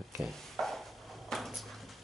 Okay.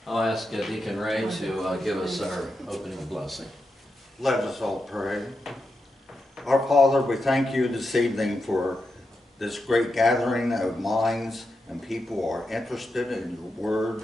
I'll ask uh, Deacon Ray to uh, give us our opening blessing. Let us all pray. Our Father, we thank you this evening for this great gathering of minds and people who are interested in your word.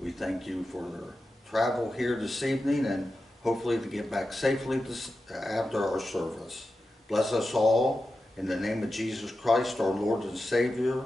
We thank you for their travel here this evening and hopefully to get back safely this, after our service. Bless us all in the name of Jesus Christ, our Lord and Savior,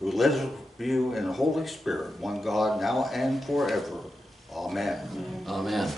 who lives with you in the Holy Spirit, one God, now and forever. Amen. Amen.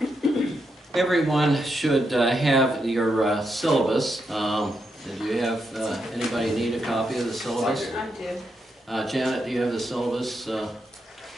Everyone should uh, have your uh, syllabus. Um, Do you have, uh, anybody need a copy of the syllabus? I do. Uh, Janet, do you have the syllabus uh,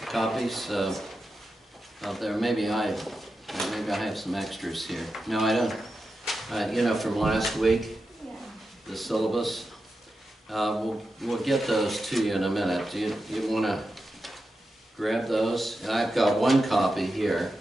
copies uh, out there? Maybe I, maybe I have some extras here. No, I don't. Uh, You know, from last week, the syllabus. Uh, We'll, we'll get those to you in a minute. Do you, you want to grab those? And I've got one copy here.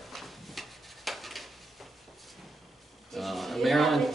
Uh, Marilyn,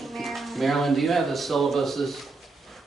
Marilyn, do you have the syllabuses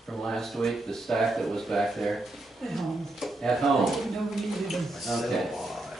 from last week, the stack that was back there? At home. At home? I we needed them. Okay.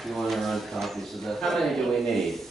You want to run copies of that? How many do we need?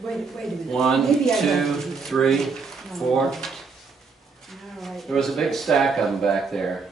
Wait, wait a minute. One, Maybe I two, don't. three, four? Right, There was a big stack of them back there.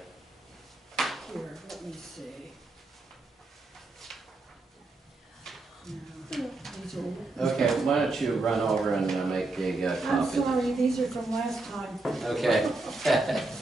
here, let me see. No, these are- Okay, why don't you run over and uh, make a uh, I'm copy? sorry, these are from last time. Okay. Let's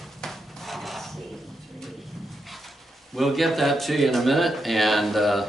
see, three. We'll get that to you in a minute, and uh,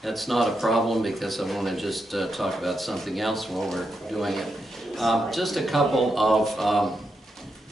that's not a problem because I want to just uh, talk about something else while we're doing it. Um, Just a couple of um,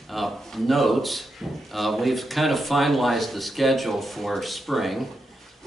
uh, notes. Uh, We've kind of finalized the schedule for spring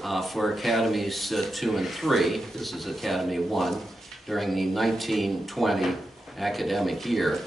uh, for Academies uh, 2 and 3. This is Academy 1 during the 1920 academic year.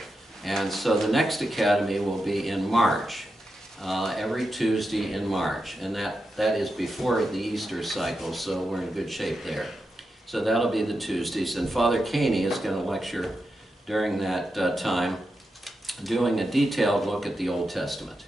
And so the next academy will be in March uh, every Tuesday in March, and that, that is before the Easter cycle, so we're in good shape there. So that'll be the Tuesdays, and Father Caney is going to lecture during that uh, time, doing a detailed look at the Old Testament.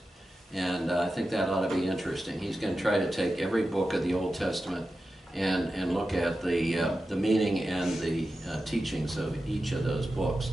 And uh, I think that ought to be interesting. He's going to try to take every book of the Old Testament and, and look at the, uh, the meaning and the uh, teachings of each of those books.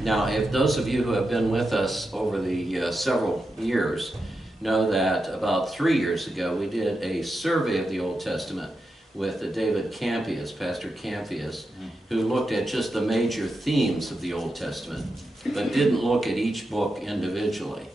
Now, if those of you who have been with us over the uh, several years know that about three years ago we did a survey of the Old Testament with David Campius, Pastor Campius, who looked at just the major themes of the Old Testament, but didn't look at each book individually.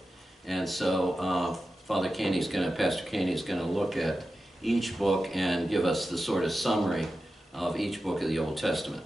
And so uh, Father Caney's going to, Pastor Caney's going to look at each book and give us the sort of summary of each book of the Old Testament.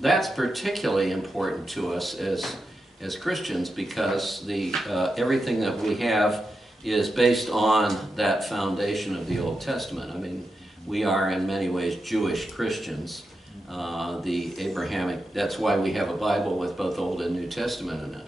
That's particularly important to us as, as Christians because the, uh, everything that we have is based on that foundation of the Old Testament. I mean, we are in many ways Jewish Christians. Uh, the Abrahamic, that's why we have a Bible with both Old and New Testament in it.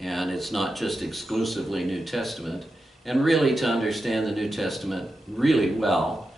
And it's not just exclusively New Testament. And really, to understand the New Testament really well,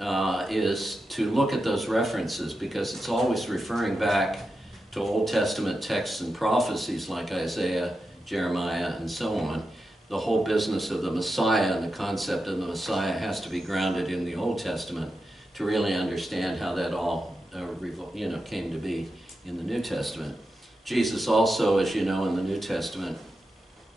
uh, is to look at those references because it's always referring back to Old Testament texts and prophecies like Isaiah, Jeremiah, and so on. The whole business of the Messiah and the concept of the Messiah has to be grounded in the Old Testament to really understand how that all uh, you know, came to be in the New Testament. Jesus also, as you know, in the New Testament,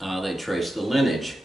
uh, they trace the lineage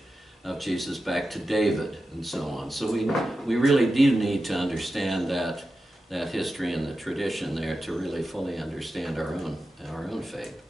of Jesus back to David and so on. So we, we really do need to understand that, that history and the tradition there to really fully understand our own, our own faith.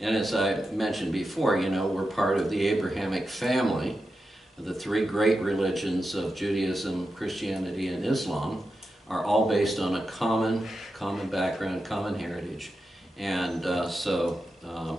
And as I mentioned before, you know, we're part of the Abrahamic family, the three great religions of Judaism, Christianity, and Islam are all based on a common, common background, common heritage. And uh, so um,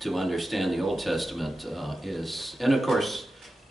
to understand the Old Testament uh, is, and of course,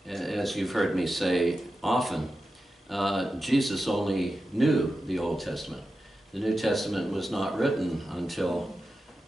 as you've heard me say often, uh, Jesus only knew the Old Testament. The New Testament was not written until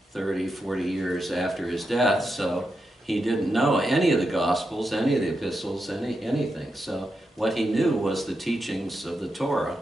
30, 40 years after his death, so he didn't know any of the Gospels, any of the epistles, any, anything. So what he knew was the teachings of the Torah.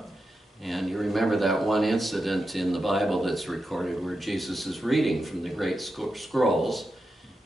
And you remember that one incident in the Bible that's recorded where Jesus is reading from the great scrolls,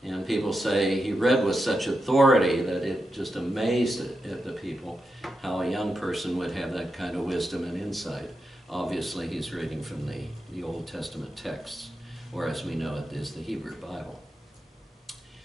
And people say he read with such authority that it just amazed at, the people how a young person would have that kind of wisdom and insight. Obviously, he's reading from the, the Old Testament texts, or as we know it is the Hebrew Bible.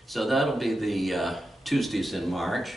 So that'll be the uh, Tuesdays in March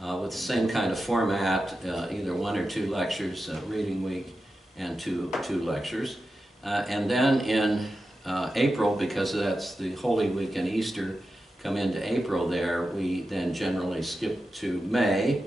uh, with the same kind of format, uh, either one or two lectures, uh, reading week, and two, two lectures. Uh, and then in uh, April, because that's the Holy Week and Easter come into April there, we then generally skip to May,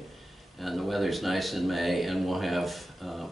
and the weather's nice in May, and we'll have uh,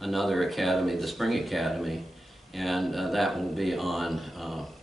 another academy, the Spring Academy, and that will be on,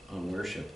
on worship.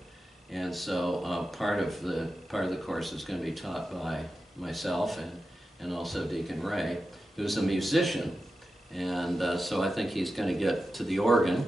And so part of the part of the course is going to be taught by myself and, and also Deacon Ray, who's a musician. And uh, so I think he's going to get to the organ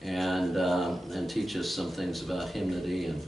and, um, and teach us some things about hymnody and,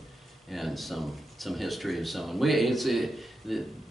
and some, some history and so on. We, it's, it,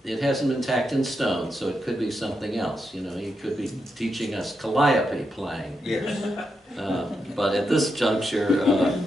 it hasn't been tacked in stone, so it could be something else. You know, he could be teaching us calliope playing. Yes. Uh, But at this juncture, uh,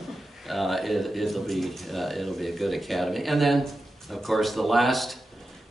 uh, it, it'll be, uh, it'll be a good academy. And then, of course, the last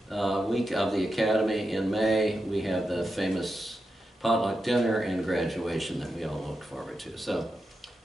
uh, week of the academy in May, we have the famous potluck dinner and graduation that we all look forward to. So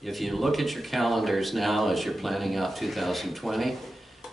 if you look at your calendars now as you're planning out 2020,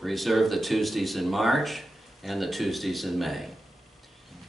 reserve the Tuesdays in March and the Tuesdays in May.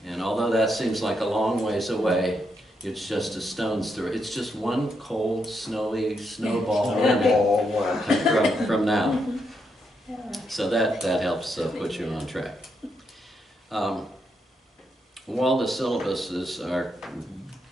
And although that seems like a long ways away, it's just a stone's throw. It's just one cold, snowy snowball minute All what? from, from now. So that, that helps uh, put you on track. Um, While the syllabuses are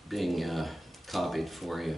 being uh, copied for you,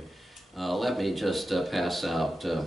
uh, let me just uh, pass out uh,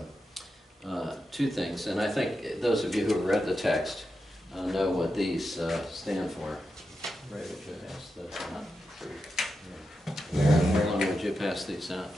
uh, two things. And I think those of you who have read the text uh, know what these uh, stand for. Ray, would you pass those out? Marilyn, would you pass these out?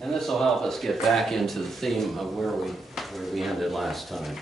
And this will help us get back into the theme of where we, where we ended last time.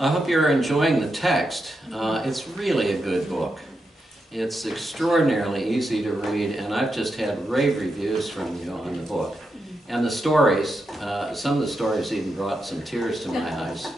I hope you're enjoying the text. Uh, it's really a good book. It's extraordinarily easy to read, and I've just had rave reviews from you on the book. And the stories, uh, some of the stories even brought some tears to my eyes,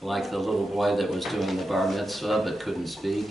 like the little boy that was doing the bar mitzvah but couldn't speak,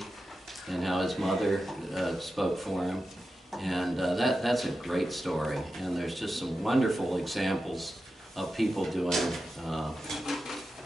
and how his mother uh, spoke for him. And uh, that, that's a great story, and there's just some wonderful examples of people doing, uh,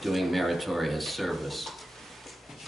doing meritorious service.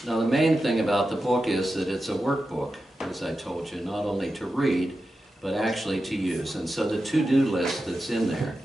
Now, the main thing about the book is that it's a workbook, as I told you, not only to read, but actually to use. And so the to-do list that's in there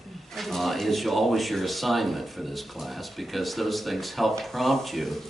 uh, is always your assignment for this class, because those things help prompt you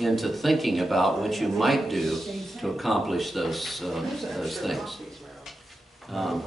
into thinking about what you might do to accomplish those, uh, those things. Um.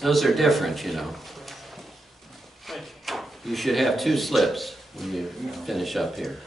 Those are different, you know. You should have two slips when you finish up here.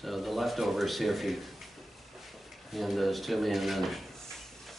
So the leftovers here, if you hand those to me, and then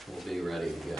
we'll be ready to go.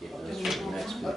For the next week.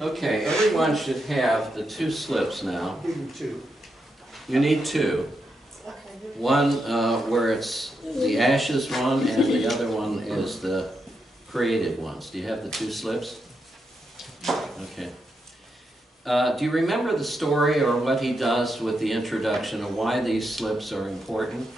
Okay, everyone should have the two slips now. You need two. One uh, where it's the ashes one, and the other one is the created ones. Do you have the two slips? Okay. Uh, Do you remember the story or what he does with the introduction of why these slips are important?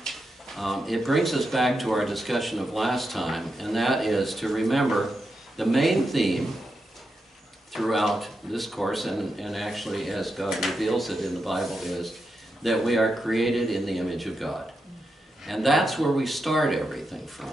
Um, It brings us back to our discussion of last time, and that is to remember the main theme throughout this course, and, and actually as God reveals it in the Bible, is that we are created in the image of God. And that's where we start everything from.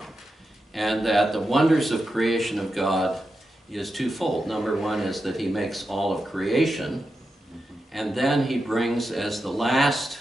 And that the wonders of creation of God is twofold. Number one is that He makes all of creation, and then He brings as the last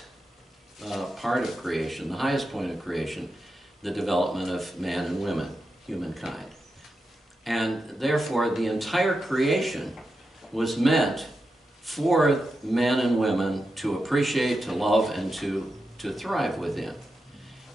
uh, part of creation, the highest point of creation, the development of man and women, humankind. And therefore, the entire creation was meant for men and women to appreciate, to love, and to, to thrive within.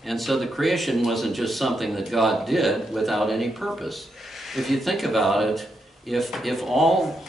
And so the creation wasn't just something that God did without any purpose. If you think about it, if, if all,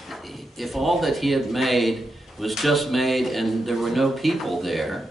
if all that he had made was just made and there were no people there,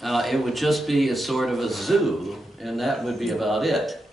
uh, it would just be a sort of a zoo, and that would be about it,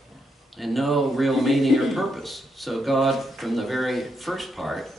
and no real meaning or purpose. So God, from the very first part,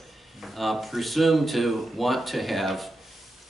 uh, presumed to want to have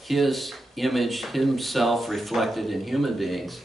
his image, himself reflected in human beings,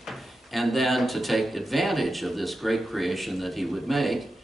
and then to take advantage of this great creation that he would make,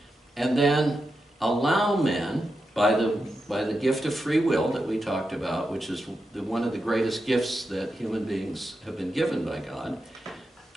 and then allow men, by the, by the gift of free will that we talked about, which is the, one of the greatest gifts that human beings have been given by God,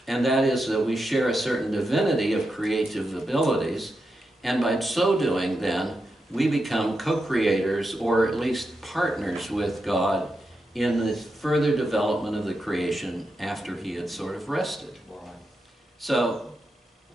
and that is that we share a certain divinity of creative abilities, and by so doing, then, we become co-creators or at least partners with God in the further development of the creation after he had sort of rested. So,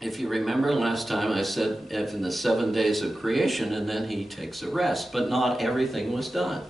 if you remember last time, I said in the seven days of creation, and then he takes a rest, but not everything was done.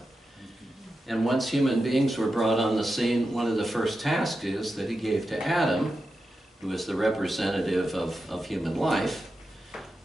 And once human beings were brought on the scene, one of the first tasks is that he gave to Adam, who is the representative of, of human life,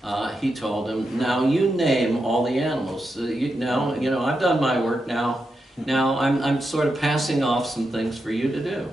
uh, he told him, now you name all the animals. Uh, you, now, you know, I've done my work now. Now I'm, I'm sort of passing off some things for you to do,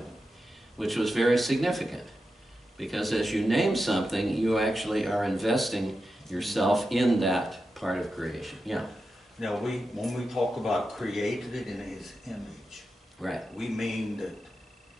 which was very significant. Because as you name something, you actually are investing yourself in that part of creation. Yeah, Now, we, when we talk about created in his image, right. we mean that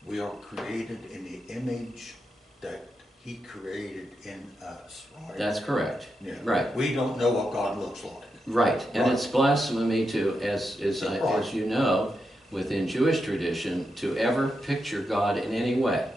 we are created in the image that he created in us, right? That's correct. Yeah. Right, We don't know what God looks like. right. And Right. it's blasphemy to, as, as, I, Right. as you know, within Jewish tradition, to ever picture God in any way.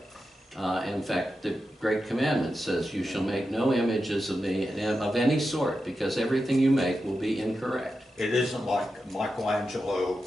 Uh, in fact, the Great Commandment says, "You shall make no images of me of any sort, because everything you make will be incorrect." It isn't like Michelangelo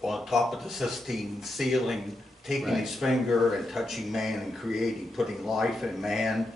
on top of the Sistine ceiling, taking Right. his finger and touching man and creating, putting life in man.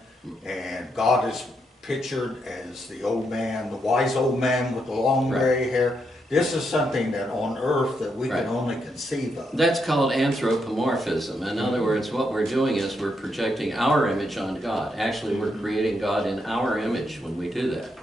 And God is pictured as the old man, the wise old man with the long Right. gray hair. This is something that on earth that we Right. can only conceive of. That's called anthropomorphism. In other words, what we're doing is we're projecting our image on God. Actually, we're creating God in our image when we do that.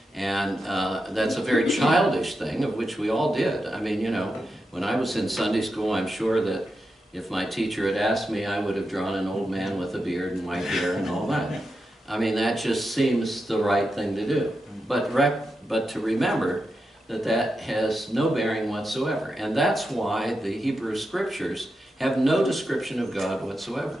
And uh, that's a very childish thing, of which we all did. I mean, you know, when I was in Sunday school, I'm sure that if my teacher had asked me, I would have drawn an old man with a beard and white hair and all that. I mean, that just seems the right thing to do. But, rec- but to remember that that has no bearing whatsoever. And that's why the Hebrew scriptures have no description of God whatsoever.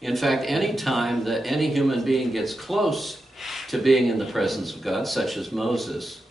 In fact, any time that any human being gets close to being in the presence of God, such as Moses,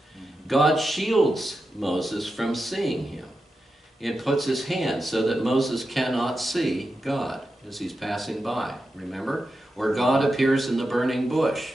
God shields Moses from seeing him. It puts his hand so that Moses cannot see God as he's passing by. Remember? Or God appears in the burning bush.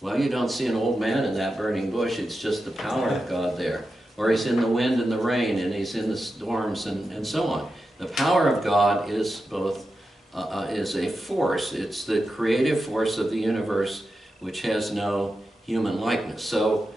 Well, you don't see an old man in that burning bush, it's just the power of God there. Or he's in the wind and the rain, and he's in the storms, and, and so on. The power of God is both, uh, uh, is a force, it's the creative force of the universe which has no human likeness. So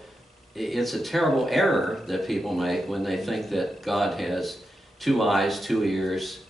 it's a terrible error that people make when they think that God has two eyes, two ears,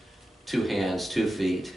two hands, two feet,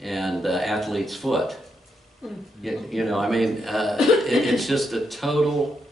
and uh, athlete's foot. You, you know, I mean, uh, it, it's just a total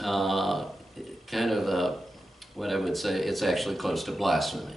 uh, kind of a, what I would say, it's actually close to blasphemy.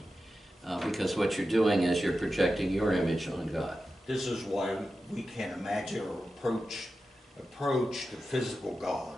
Uh, because what you're doing is you're projecting your image on God. This is why we can't imagine or approach, approach the physical God.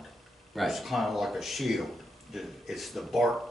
Right. It's kind of like a shield. It's the bark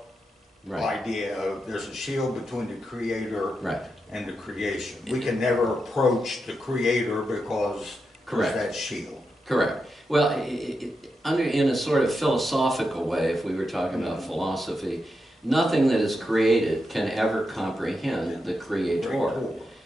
Right. idea of there's a shield between the creator Right. and the creation. We can never approach the creator because Correct. that shield. Correct. Well, i- i- i- under, in a sort of philosophical way, if we were talking about mm-hmm. philosophy, nothing that is created can ever comprehend the creator.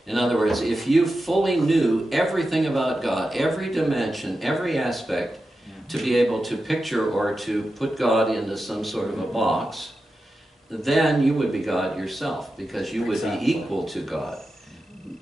In other words, if you fully knew everything about God, every dimension, every aspect, mm-hmm. to be able to picture or to put God into some sort of a mm-hmm. box, then you would be God yourself, because you would be equal to God.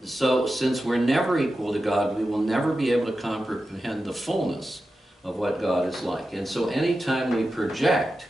So, since we're never equal to God, we will never be able to comprehend the fullness of what God is like. And so, anytime we project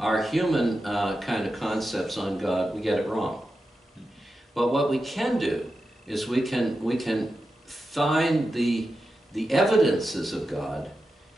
our human uh, kind of concepts on God, we get it wrong. But what we can do is we can we can find the the evidences of God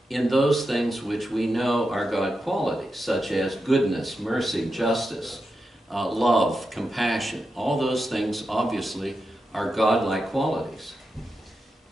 in those things which we know are God qualities, such as goodness, mercy, justice, uh, love, compassion. All those things, obviously, are God-like qualities.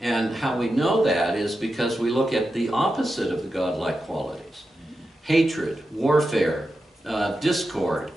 And how we know that is because we look at the opposite of the godlike qualities. Hatred, warfare, uh, discord,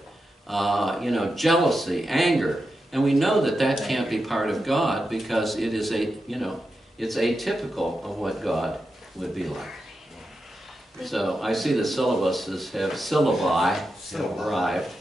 uh, you know, jealousy, anger. And we know that that can't be part of God because it is a, you know, it's atypical of what God would be like. So I see the syllabuses have syllabi have arrived.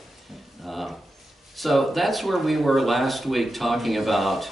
Uh, So that's where we were last week talking about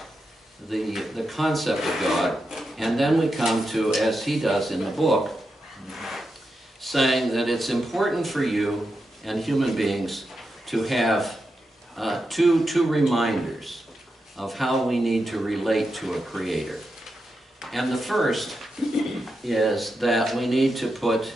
the, the concept of God. And then we come to, as he does in the book, saying that it's important for you and human beings to have uh, two, two reminders of how we need to relate to a creator. And the first is that we need to put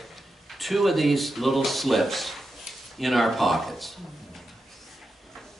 two of these little slips in our pockets.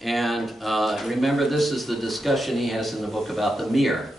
And uh, remember, this is the discussion he has in the book about the mirror.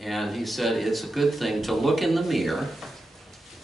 And he said it's a good thing to look in the mirror,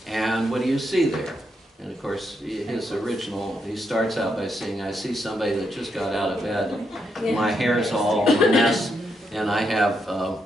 and what do you see there? And of course, his original, he starts out by saying, I see somebody that just got out of bed, my hair's all a mess, and I have, uh,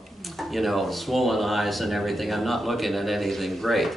you know, swollen eyes and everything. I'm not looking at anything great.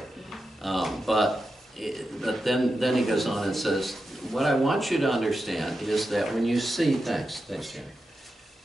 Um, but, but then, then he goes on and says, what I want you to understand is that when you see, thanks, thanks, Jerry,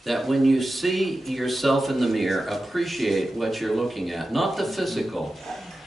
that when you see yourself in the mirror, appreciate what you're looking at, not the physical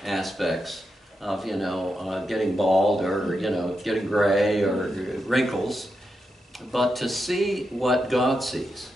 aspects of, you know, uh, getting bald or, you know, getting gray or wrinkles, but to see what God sees.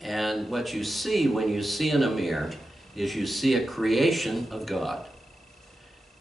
And what you see when you see in a mirror is you see a creation of God.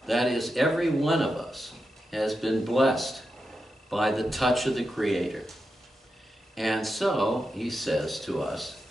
That is, every one of us has been blessed by the touch of the Creator. And so, he says to us,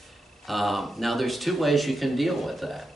um, now there's two ways you can deal with that.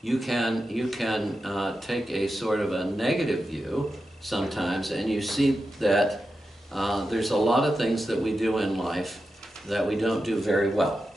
You can, you can uh, take a sort of a negative view sometimes, and you see that uh, there's a lot of things that we do in life that we don't do very well,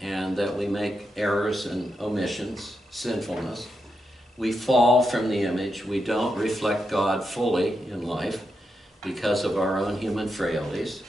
and that we make errors and omissions, sinfulness. We fall from the image. We don't reflect God fully in life because of our own human frailties,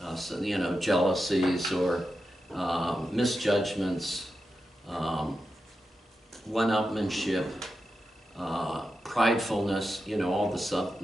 uh, so, you know, jealousies or um, misjudgments, um, one-upmanship, uh, pridefulness, you know, all the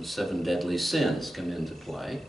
seven deadly sins come into play.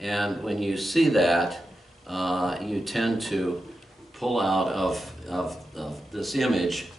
And when you see that, uh, you tend to pull out of, of, of this image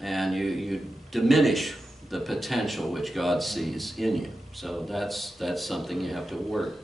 and you, you diminish the potential which God sees in you. So that's, that's something you have to work,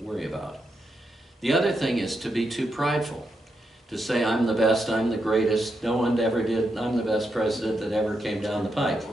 worry about. The other thing is to be too prideful. To say, I'm the best, I'm the greatest, no one ever did, I'm the best president that ever came down the pipe.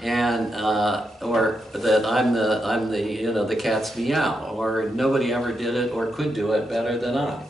And, uh, or that I'm the, I'm the, you know, the cat's meow, or nobody ever did it or could do it better than I.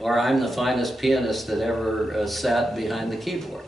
Or I'm the finest pianist that ever uh, sat behind the keyboard.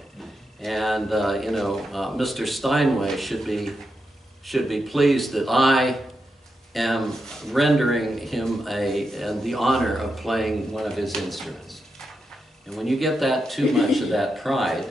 And, uh, you know, uh, Mr. Steinway should be, should be pleased that I am rendering him a, and the honor of playing one of his instruments. And when you get that too much of that pride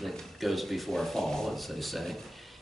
that goes before a fall, as they say,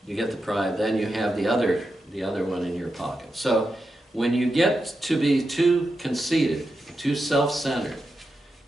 you get the pride, then you have the other, the other one in your pocket. So when you get to be too conceited, too self-centered,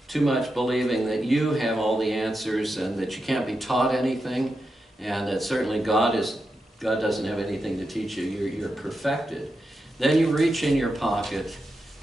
too much believing that you have all the answers and that you can't be taught anything, and that certainly God is God doesn't have anything to teach you. You're, you're perfected. Then you reach in your pocket,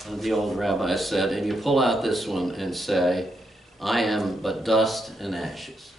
uh, the old rabbi said, and you pull out this one and say, "I am but dust and ashes,"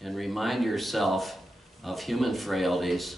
and remind yourself of human frailties,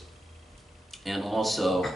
and also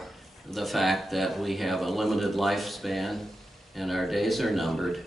the fact that we have a limited lifespan and our days are numbered.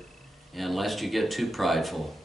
And lest you get too prideful,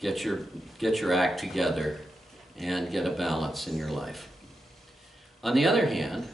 get your, get your act together and get a balance in your life. On the other hand,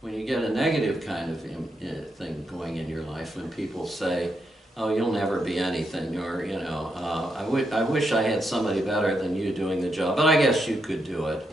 when you get a negative kind of uh, thing going in your life, when people say, oh, you'll never be anything, or, you know, uh, I, I wish I had somebody better than you doing the job, but I guess you could do it.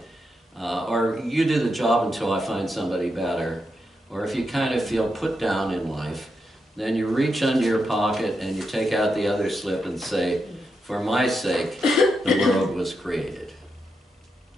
Uh, or you do the job until I find somebody better. Or if you kind of feel put down in life, then you reach under your pocket and you take out the other slip and say, For my sake, the world was created.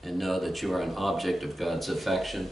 And know that you are an object of God's affection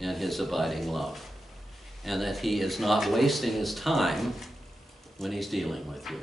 and His abiding love. And that He is not wasting His time when He's dealing with you.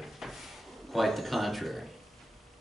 Quite the contrary.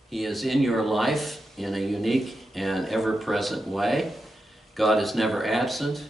He is in your life in a unique and ever present way. God is never absent.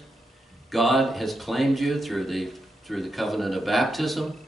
God has claimed you through the, through the covenant of baptism,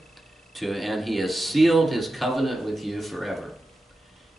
to, and He has sealed His covenant with you forever.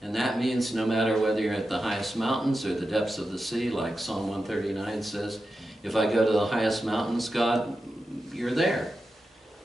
And that means no matter whether you're at the highest mountains or the depths of the sea, like Psalm 139 says, if I go to the highest mountains, God, you're there.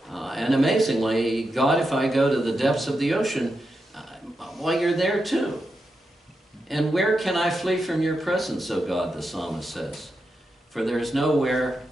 Uh, and amazingly, God, if I go to the depths of the ocean, uh, well, you're there too. And where can I flee from your presence, O God, the psalmist says? For there is nowhere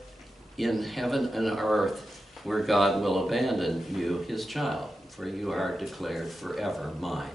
in heaven and earth where God will abandon you, his child, for you are declared forever mine.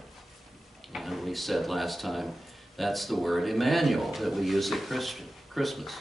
And we said last time, that's the word Emmanuel that we use at Christmas.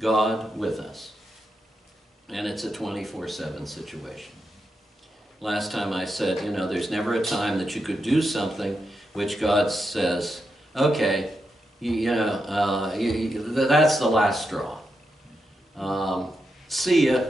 God with us. And it's a 24 7 situation. Last time I said, you know, there's never a time that you could do something which God says, okay, you, you know, uh, you, you, that's the last straw. Um, see ya.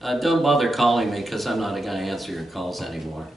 Uh, don't bother calling me because I'm not going to answer your calls anymore.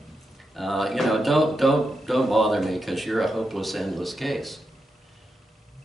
Uh, you know, don't don't don't bother me because you're a hopeless, endless case.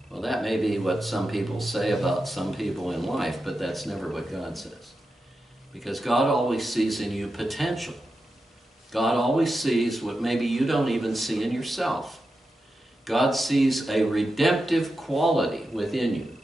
Well, that may be what some people say about some people in life, but that's never what God says. Because God always sees in you potential. God always sees what maybe you don't even see in yourself. God sees a redemptive quality within you.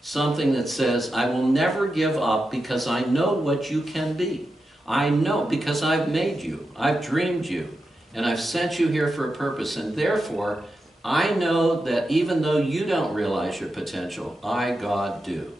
Something that says, I will never give up because I know what you can be. I know because I've made you, I've dreamed you, and I've sent you here for a purpose. And therefore, I know that even though you don't realize your potential, I, God, do.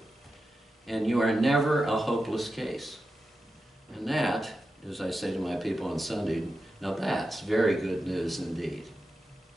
And you are never a hopeless case. And that, as I say to my people on Sunday, now that's very good news indeed.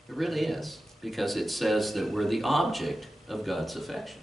It really is, because it says that we're the object of God's affection.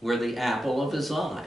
We're the apple of his eye.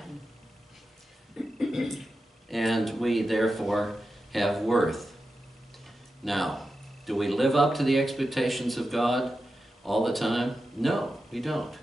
And we therefore have worth. Now, do we live up to the expectations of God all the time? No, we don't.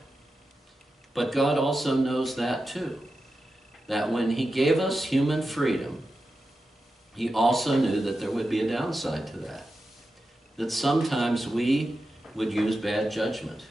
But God also knows that too. That when He gave us human freedom, He also knew that there would be a downside to that. That sometimes we would use bad judgment.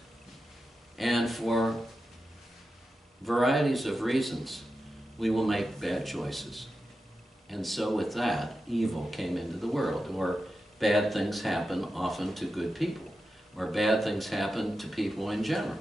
And for varieties of reasons, we will make bad choices. And so with that, evil came into the world, or bad things happen often to good people, or bad things happen to people in general.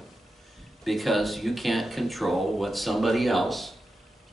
Because you can't control what somebody else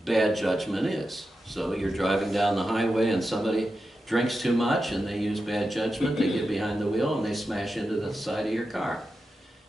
bad judgment is. So you're driving down the highway and somebody drinks too much and they use bad judgment, they get behind the wheel and they smash into the side of your car.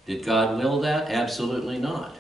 Did God will that? Absolutely not.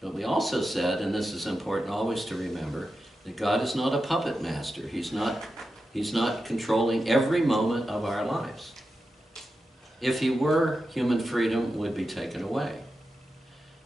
But we also said, and this is important always to remember, that God is not a puppet master. He's not, he's not controlling every moment of our lives. If he were, human freedom would be taken away.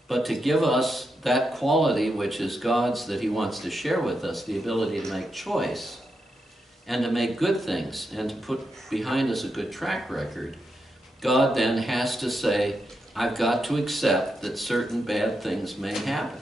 But to give us that quality which is God's that he wants to share with us, the ability to make choice and to make good things and to put behind us a good track record, God then has to say, I've got to accept that certain bad things may happen,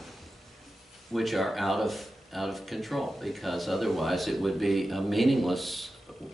which are out of, out of control, because otherwise it would be a meaningless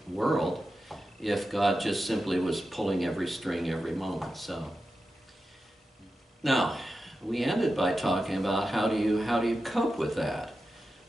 world if God just simply was pulling every string every moment. So, now, we ended by talking about how do you, how do you cope with that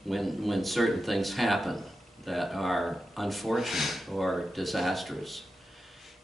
when, when certain things happen that are unfortunate or disastrous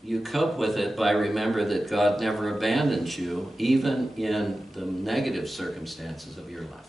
you cope with it by remember that God never abandons you, even in the negative circumstances of your life.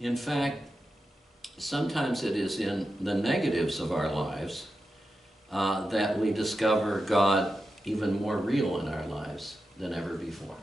In fact, sometimes it is in the negatives of our lives uh, that we discover God even more real in our lives than ever before.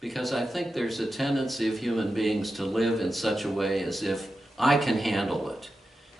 Because I think there's a tendency of human beings to live in such a way as if I can handle it.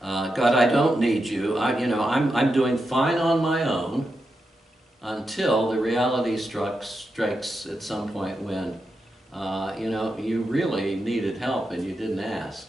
Uh, God, I don't need you. I, you know, I'm, I'm doing fine on my own until the reality struck, strikes at some point when, uh, you know, you really needed help and you didn't ask.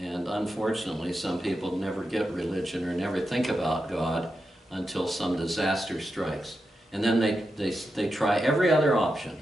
And unfortunately, some people never get religion or never think about God until some disaster strikes. And then they, they, they try every other option.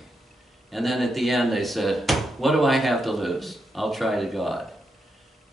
And then at the end, they said, What do I have to lose? I'll try to God.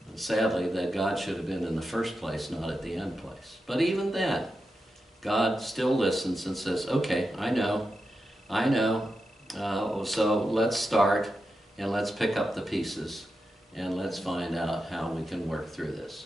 And sadly, that God should have been in the first place, not at the end place. But even then, God still listens and says, Okay, I know, I know. Uh, so let's start and let's pick up the pieces and let's find out how we can work through this.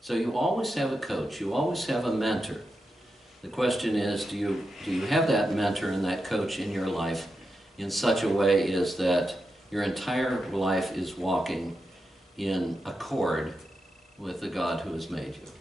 So you always have a coach, you always have a mentor. The question is, do you, do you have that mentor and that coach in your life in such a way is that your entire life is walking in accord with the God who has made you?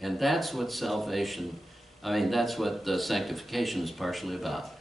And that's what salvation, I mean, that's what the sanctification is partially about.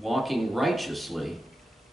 Walking righteously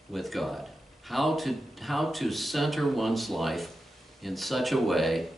with God. How to, how to center one's life in such a way,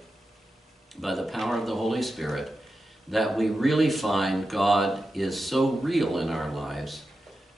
by the power of the Holy Spirit, that we really find God is so real in our lives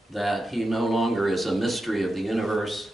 that He no longer is a mystery of the universe,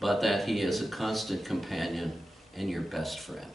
but that He is a constant companion and your best friend.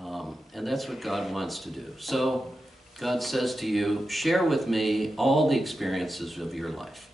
Um, and that's what God wants to do. So, God says to you, share with me all the experiences of your life.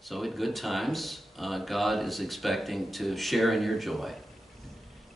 So, at good times, uh, God is expecting to share in your joy.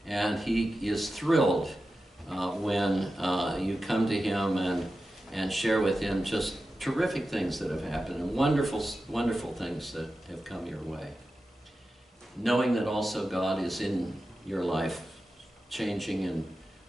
And He is thrilled uh, when uh, you come to Him and, and share with Him just terrific things that have happened and wonderful, wonderful things that have come your way. Knowing that also God is in your life, changing and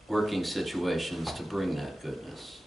working situations to bring that goodness.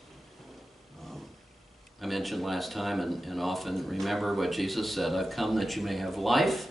I mentioned last time and, and often remember what Jesus said I've come that you may have life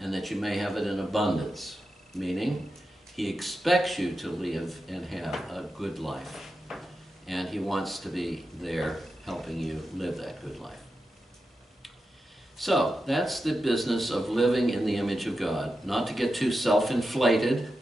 and that you may have it in abundance. Meaning, He expects you to live and have a good life. And He wants to be there helping you live that good life. So, that's the business of living in the image of God. Not to get too self inflated.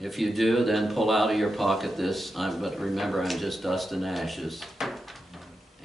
If you do, then pull out of your pocket this, I'm, but remember, I'm just dust and ashes.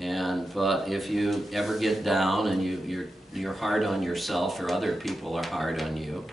And, but if you ever get down and you, you're, you're hard on yourself or other people are hard on you,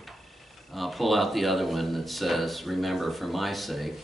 uh, pull out the other one that says, remember, for my sake,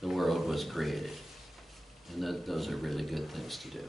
the world was created. And that, those are really good things to do.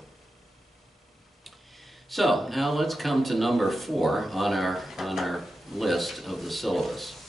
So now let's come to number four on our, on our list of the syllabus.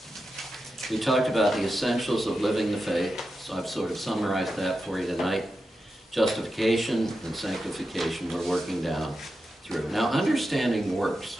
We talked about the essentials of living the faith, so I've sort of summarized that for you tonight. Justification and sanctification we're working down through. Now, understanding works.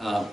Uh,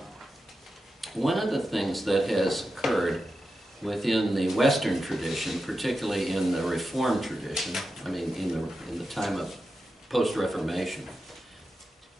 one of the things that has occurred within the Western tradition, particularly in the Reformed tradition, I mean, in the, in the time of post-Reformation,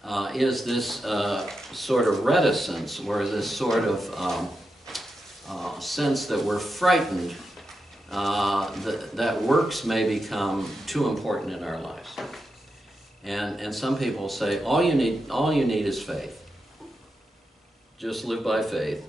uh, is this uh, sort of reticence or this sort of um, uh, sense that we're frightened uh, that, that works may become too important in our lives. And, and some people say, all you, need, all you need is faith. Just live by faith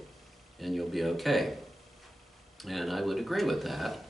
and you'll be okay. And I would agree with that.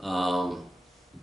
Um,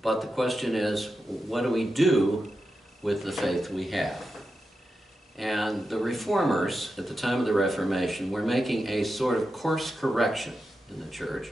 but the question is, what do we do with the faith we have? And the reformers at the time of the Reformation were making a sort of course correction in the church,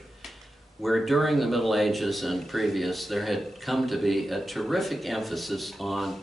where during the Middle Ages and previous there had come to be a terrific emphasis on,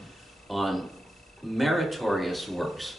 on meritorious works.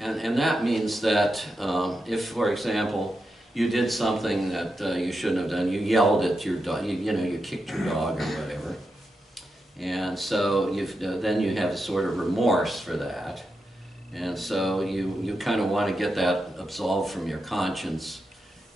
And, and that means that um, if, for example, you did something that uh, you shouldn't have done, you yelled at your dog, you, you know, you kicked your dog or whatever, and so uh, then you have a sort of remorse for that. And so you, you kind of want to get that absolved from your conscience.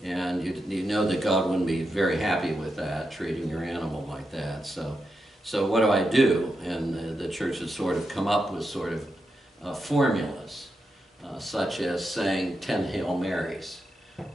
And you, you know that God wouldn't be very happy with that, treating your animal like that. So, so what do I do? And the, the church has sort of come up with sort of uh, formulas, uh, such as saying 10 Hail Marys.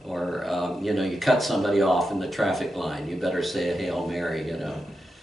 Or, um, you know, you cut somebody off in the traffic line, you better say a Hail Mary, you know.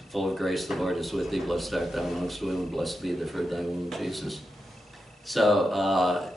Full of grace, the Lord is with thee, blessed art thou amongst women, blessed be the fruit of thy womb, Jesus. So, uh,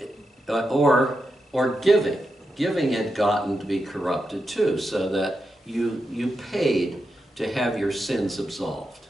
or, or giving. Giving had gotten to be corrupted too, so that you, you paid to have your sins absolved.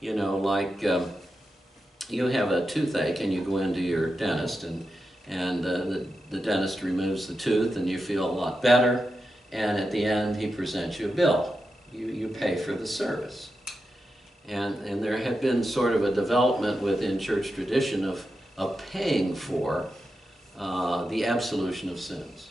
You know, like um, you have a toothache and you go into your dentist and, and uh, the, the dentist removes the tooth and you feel a lot better. And at the end, he presents you a bill. You, you pay for the service. And, and there had been sort of a development within church tradition of of paying for uh, the absolution of sins.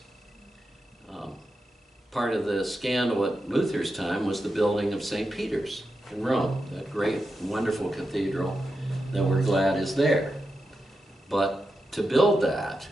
Um, part of the scandal at Luther's time was the building of St. Peter's in Rome, that great, wonderful cathedral that we're glad is there. But to build that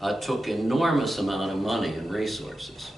uh, took enormous amount of money and resources.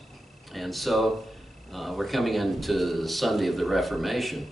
And so uh, we're coming into the Sunday of the Reformation,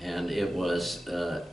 and it was uh,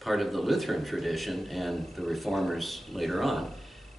part of the Lutheran tradition and the Reformers later on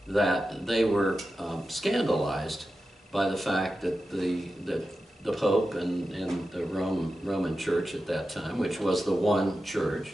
that they were um, scandalized by the fact that the, that the Pope and, and the Rome, Roman Church at that time, which was the one church,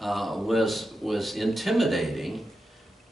uh, was, was intimidating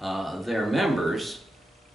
uh, their members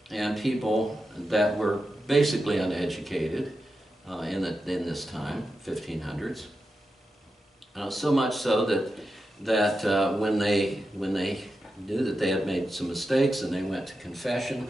and people that were basically uneducated uh, in, the, in this time, 1500s. Uh, so much so that, that uh, when, they, when they knew that they had made some mistakes and they went to confession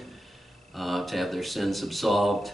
uh, to have their sins absolved,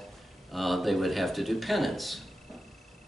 uh, they would have to do penance,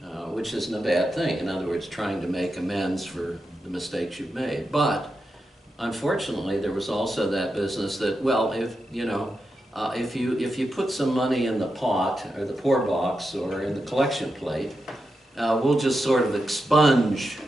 uh, which isn't a bad thing. In other words, trying to make amends for the mistakes you've made. But unfortunately, there was also that business that, well, if, you know, uh, if you if you put some money in the pot or the poor box or in the collection plate, uh, we'll just sort of expunge,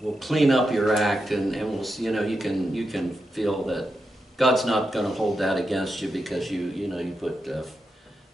we'll clean up your act, and, and we'll you know you can you can feel that God's not going to hold that against you because you you know you put uh,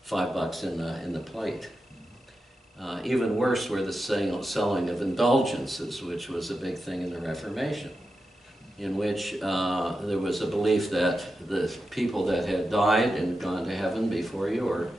five bucks in the in the plate. Uh, even worse were the sale, selling of indulgences, which was a big thing in the Reformation in which uh, there was a belief that the people that had died and gone to heaven before you or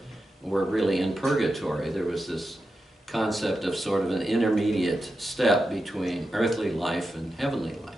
were really in purgatory. There was this concept of sort of an intermediate step between earthly life and heavenly life.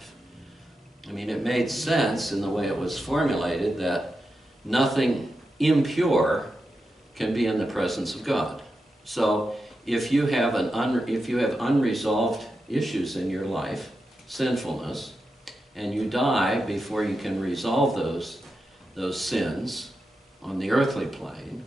I mean, it made sense in the way it was formulated that nothing impure can be in the presence of God. So if you have an un, if you have unresolved issues in your life, sinfulness, and you die before you can resolve those, those sins on the earthly plane,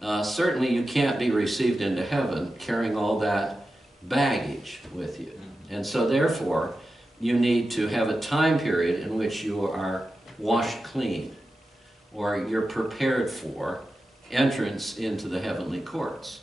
uh, certainly you can't be received into heaven carrying all that baggage with you. And so therefore, you need to have a time period in which you are washed clean or you're prepared for entrance into the heavenly courts.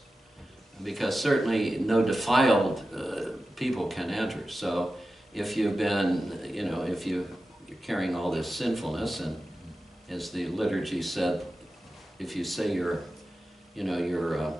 Because certainly no defiled uh, people can enter. So if you've been, you know, if you, you're carrying all this sinfulness, and as the liturgy said, if you say you're, you know, you're, uh,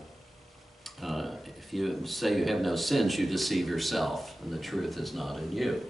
uh, if you say you have no sins, you deceive yourself, and the truth is not in you.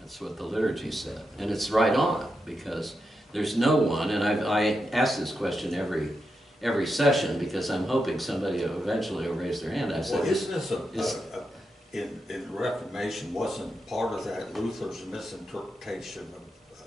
That's what the liturgy said. And it's right on, because there's no one, and I've, I ask this question every, every session, because I'm hoping somebody eventually will raise their hand. I Well, said, isn't this a, Is- a- a- in, in Reformation, wasn't part of that Luther's misinterpretation of uh,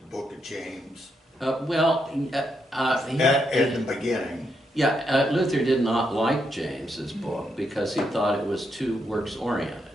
the book of James? uh, well, uh, uh, he- At, at the beginning, Yeah, uh, Luther did not like James's book because he thought it was too works oriented.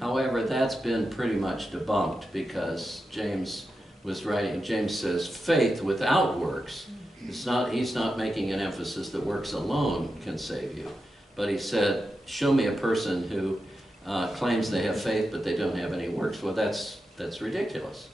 However, that's been pretty much debunked because James was writing, James says faith without works. It's not, he's not making an emphasis that works alone can save you. But he said, show me a person who uh, claims they have faith but they don't have any works. Well, that's, that's ridiculous.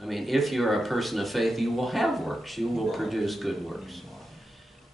I mean, if you're a person of faith, you will have works. You will produce good works.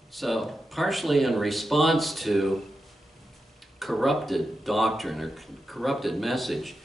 So, partially in response to corrupted doctrine or corrupted message,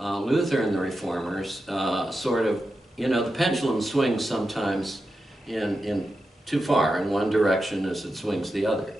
uh, Luther and the Reformers uh, sort of, you know, the pendulum swings sometimes in, in too far in one direction as it swings the other.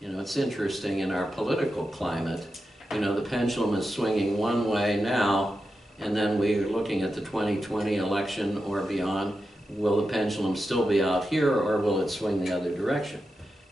You know, it's interesting in our political climate, you know, the pendulum is swinging one way now, and then we're looking at the 2020 election or beyond, will the pendulum still be out here or will it swing the other direction?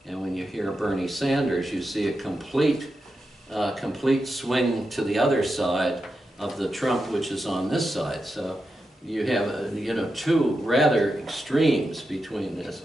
And when you hear Bernie Sanders, you see a complete, uh, complete swing to the other side of the Trump, which is on this side. So you have, uh, you know, two rather extremes between this.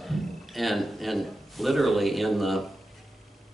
And, and literally in the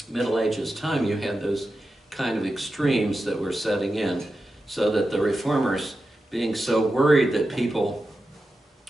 Middle Ages time, you had those kind of extremes that were setting in, so that the reformers, being so worried that people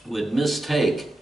would mistake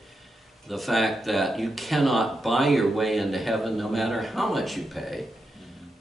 the fact that you cannot buy your way into heaven no matter how much you pay,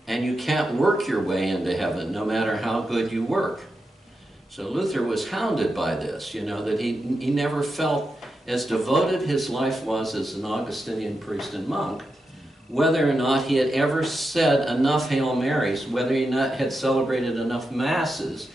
and you can't work your way into heaven no matter how good you work. So Luther was hounded by this, you know, that he, he never felt as devoted his life was as an Augustinian priest and monk, whether or not he had ever said enough Hail Marys, whether he not had celebrated enough Masses,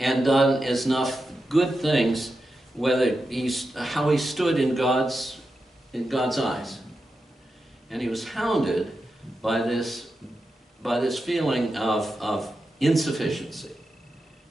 and done as enough good things, whether he's, how he stood in God's, in God's eyes. And he was hounded by this, by this feeling of, of insufficiency.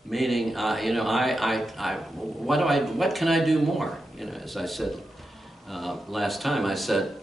Meaning, uh, you know, I, I, I, what do I, what can I do more? You know, as I said uh, last time, I said,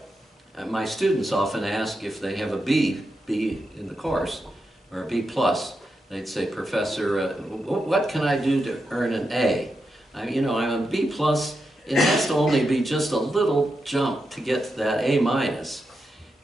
uh, my students often ask if they have a B, B in the course, or a B plus. They'd say, Professor, uh, wh- what can I do to earn an A? I, you know, I'm a B plus. It has to only be just a little jump to get to that A minus.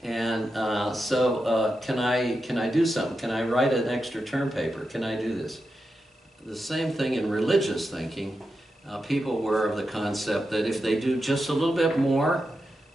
And uh, so, uh, can I can I do something? Can I write an extra term paper? Can I do this? The same thing in religious thinking. Uh, people were of the concept that if they do just a little bit more,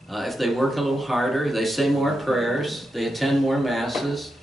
uh, if they work a little harder, they say more prayers, they attend more masses,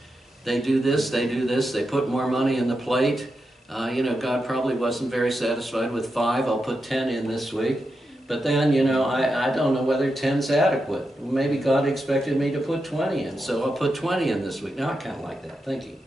they do this, they do this, they put more money in the plate. Uh, you know, God probably wasn't very satisfied with five. I'll put ten in this week. But then, you know, I, I don't know whether 10's adequate. Maybe God expected me to put 20 in, so I'll put 20 in this week. Now, I kind of like that thinking.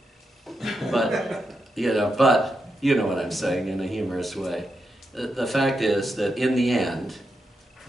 But, you know, but, you know what I'm saying in a humorous way. The, the fact is that in the end,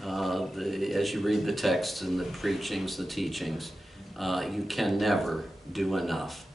uh, the, as you read the texts and the preachings, the teachings, uh, you can never do enough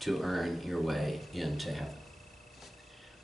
to earn your way into heaven.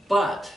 But,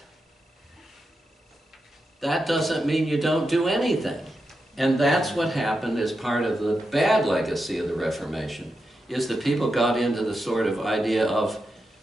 that doesn't mean you don't do anything. And that's what happened as part of the bad legacy of the Reformation, is that people got into the sort of idea of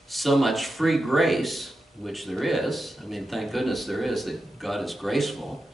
so much free grace, which there is. I mean, thank goodness there is, that God is graceful.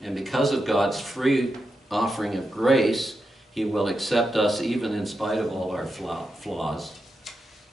And because of God's free offering of grace, He will accept us even in spite of all our flaws.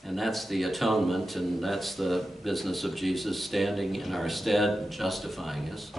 And that's the atonement, and that's the business of Jesus standing in our stead and justifying us.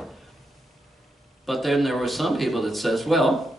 But then there were some people that says, well,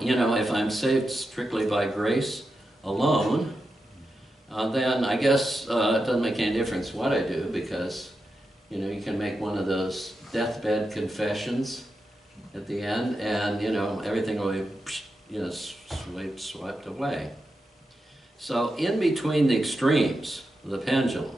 you know, if I'm saved strictly by grace alone, uh, then I guess uh, it doesn't make any difference what I do because, you know, you can make one of those deathbed confessions at the end, and you know everything will be, you know, swept, swept away. So in between the extremes, the pendulum,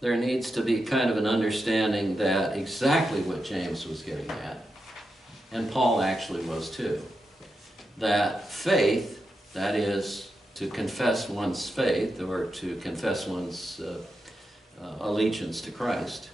there needs to be kind of an understanding that exactly what James was getting at, and Paul actually was too, that faith, that is, to confess one's faith or to confess one's uh, uh, allegiance to Christ,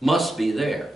must be there.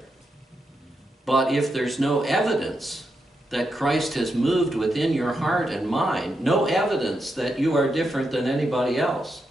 But if there's no evidence that Christ has moved within your heart and mind, no evidence that you are different than anybody else,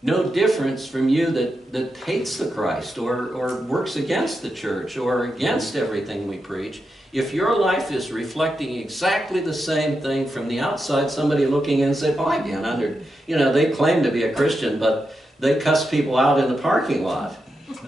no difference from you that, that hates the Christ or, or works against the church or against everything we preach, if your life is reflecting exactly the same thing from the outside, somebody looking in and say, I can't under, you know, they claim to be a Christian, but they cuss people out in the parking lot.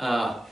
Uh,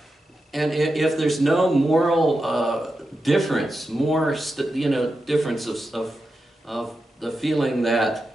and if there's no moral uh, difference, more, st- you know, difference of, of, of the feeling that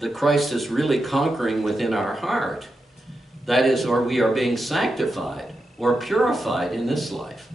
the Christ is really conquering within our heart, that is, or we are being sanctified or purified in this life,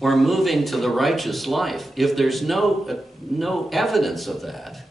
or moving to the righteous life, if there's no, no evidence of that,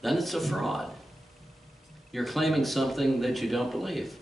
then it's a fraud. You're claiming something that you don't believe.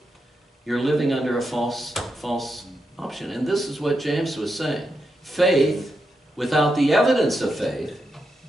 You're living under a false, false option. And this is what James was saying. Faith, without the evidence of faith,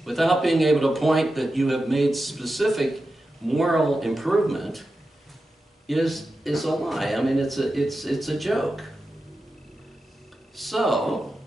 without being able to point that you have made specific moral improvement, is, is a lie. I mean, it's a, it's, it's a joke. So,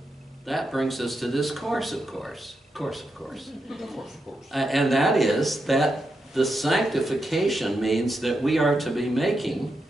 that brings us to this course, of course. Course, of course. Of course, of course. And that is that the sanctification means that we are to be making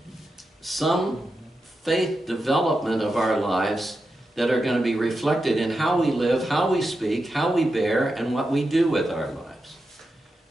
some faith development of our lives that are going to be reflected in how we live, how we speak, how we bear, and what we do with our lives.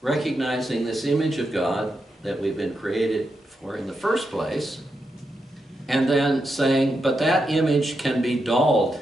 Recognizing this image of God that we've been created for in the first place, and then saying, but that image can be dulled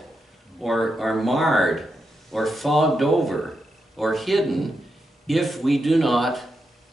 or, or marred or fogged over or hidden if we do not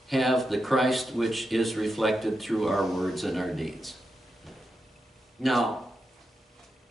have the Christ which is reflected through our words and our deeds. Now,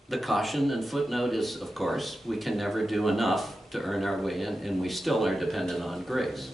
the caution and footnote is, of course, we can never do enough to earn our way in, and we still are dependent on grace.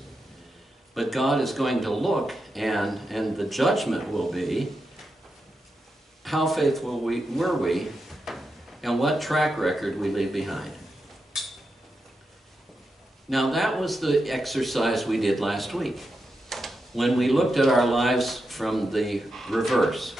But God is going to look, and, and the judgment will be, how faithful we, were we, and what track record we leave behind. Now, that was the exercise we did last week, when we looked at our lives from the reverse.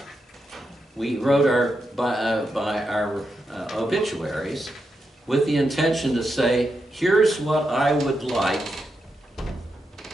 We wrote our, by, uh, by our uh, obituaries with the intention to say, here's what I would like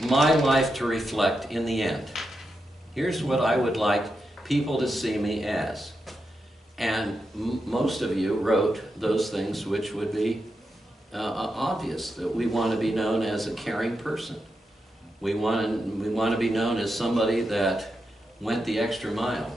my life to reflect in the end. Here's what I would like people to see me as. And most of you wrote those things which would be uh, uh, obvious that we want to be known as a caring person. We want to, we want to be known as somebody that went the extra mile.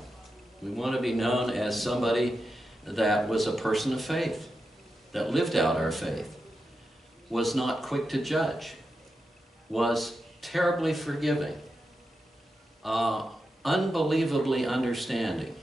We want to be known as somebody that was a person of faith, that lived out our faith, was not quick to judge, was terribly forgiving, uh, unbelievably understanding,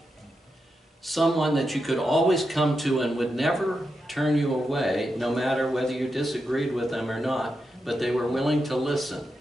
someone that you could always come to and would never turn you away, no matter whether you disagreed with them or not, but they were willing to listen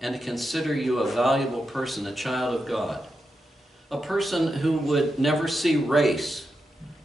and to consider you a valuable person, a child of God. A person who would never see race,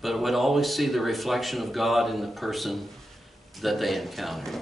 but would always see the reflection of God in the person that they encountered.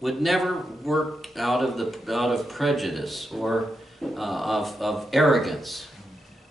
Would never work out of, the, out of prejudice or uh, of, of arrogance.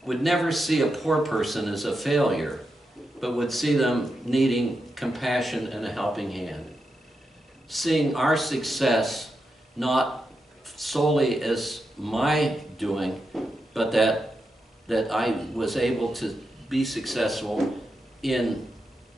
Would never see a poor person as a failure, but would see them needing compassion and a helping hand. Seeing our success not solely as my doing, but that that I was able to be successful in,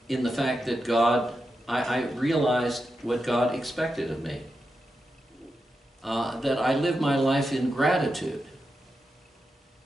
in the fact that God, I, I realized what God expected of me. Uh, that I live my life in gratitude.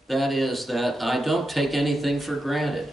That is, that I don't take anything for granted.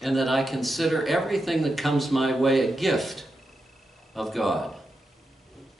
And that I consider everything that comes my way a gift of God.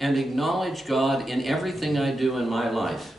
And acknowledge God in everything I do in my life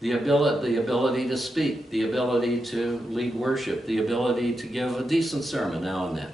the ability, the ability to speak, the ability to lead worship, the ability to give a decent sermon now and then,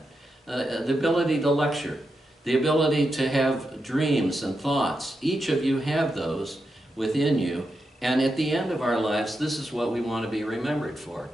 uh, the ability to lecture, the ability to have dreams and thoughts. Each of you have those within you, and at the end of our lives, this is what we want to be remembered for.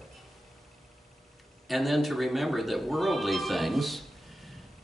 And then to remember that worldly things,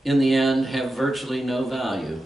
in the end, have virtually no value.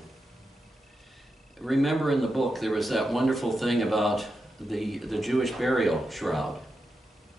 Remember in the book, there was that wonderful thing about the, the Jewish burial shroud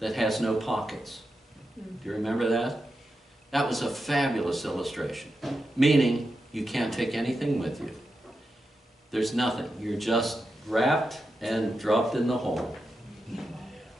that has no pockets. Do you remember that? That was a fabulous illustration, meaning you can't take anything with you. There's nothing. You're just wrapped and dropped in the hole.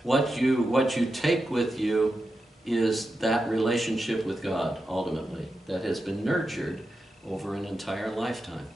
What you, what you take with you is that relationship with God, ultimately, that has been nurtured over an entire lifetime.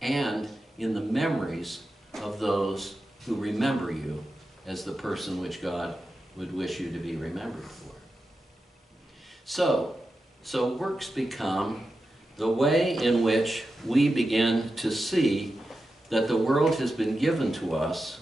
And in the memories of those who remember you as the person which God would wish you to be remembered for. So, so works become the way in which we begin to see that the world has been given to us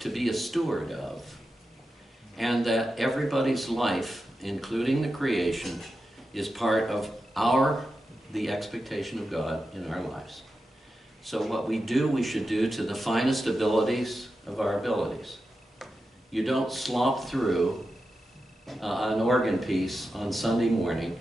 to be a steward of, and that everybody's life, including the creation, is part of our, the expectation of God in our lives. So what we do, we should do to the finest abilities of our abilities. You don't slop through uh, an organ piece on Sunday morning.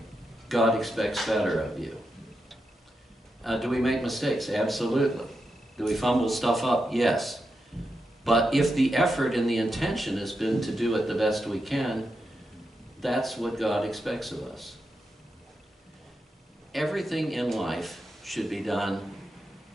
God expects better of you. Uh, do we make mistakes? Absolutely. Do we fumble stuff up? Yes. But if the effort and the intention has been to do it the best we can, that's what God expects of us. Everything in life should be done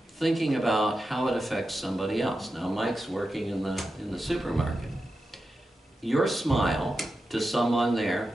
thinking about how it affects somebody else. Now, Mike's working in the, in the supermarket. Your smile to someone there,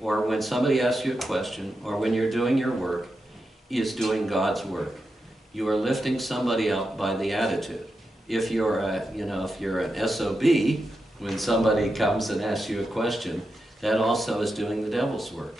or when somebody asks you a question, or when you're doing your work, is doing God's work. You are lifting somebody up by the attitude. If you're a, you know, if you're an SOB, when somebody comes and asks you a question, that also is doing the devil's work.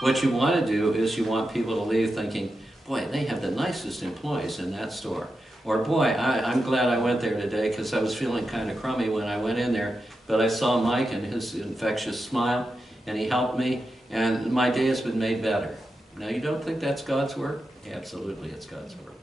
What you want to do is you want people to leave thinking, boy, they have the nicest employees in that store. Or, boy, I, I'm glad I went there today because I was feeling kind of crummy when I went in there. But I saw Mike and his infectious smile, and he helped me, and my day has been made better. Now, you don't think that's God's work? Absolutely, it's God's work.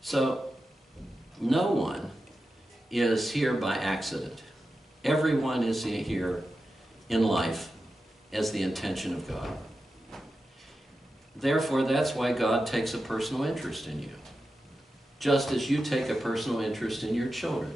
So, no one is here by accident. Everyone is here in life as the intention of God. Therefore, that's why God takes a personal interest in you. Just as you take a personal interest in your children.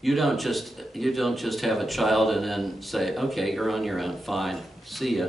You don't just you don't just have a child and then say, "Okay, you're on your own. Fine. See ya."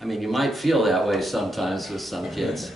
I mean, you might feel that way sometimes with some kids.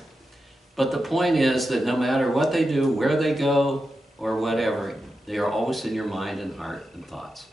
But the point is that no matter what they do, where they go, or whatever, they are always in your mind and heart and thoughts.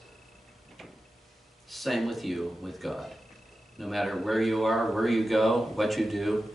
Same with you, with God. No matter where you are, where you go, what you do,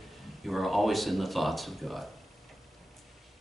you are always in the thoughts of God.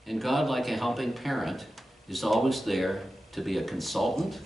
And God, like a helping parent, is always there to be a consultant,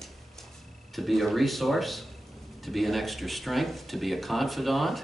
to be a resource, to be an extra strength, to be a confidant,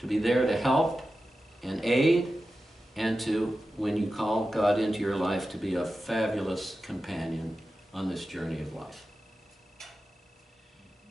to be there to help and aid, and to, when you call God into your life, to be a fabulous companion on this journey of life.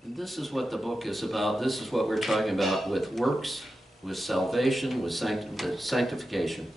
And this is what the book is about. This is what we're talking about with works, with salvation, with sancti- sanctification.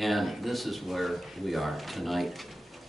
And this is where we are tonight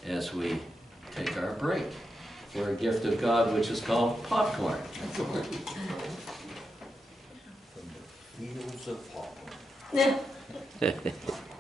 as we take our break for a gift of God which is called popcorn. From the fields of popcorn.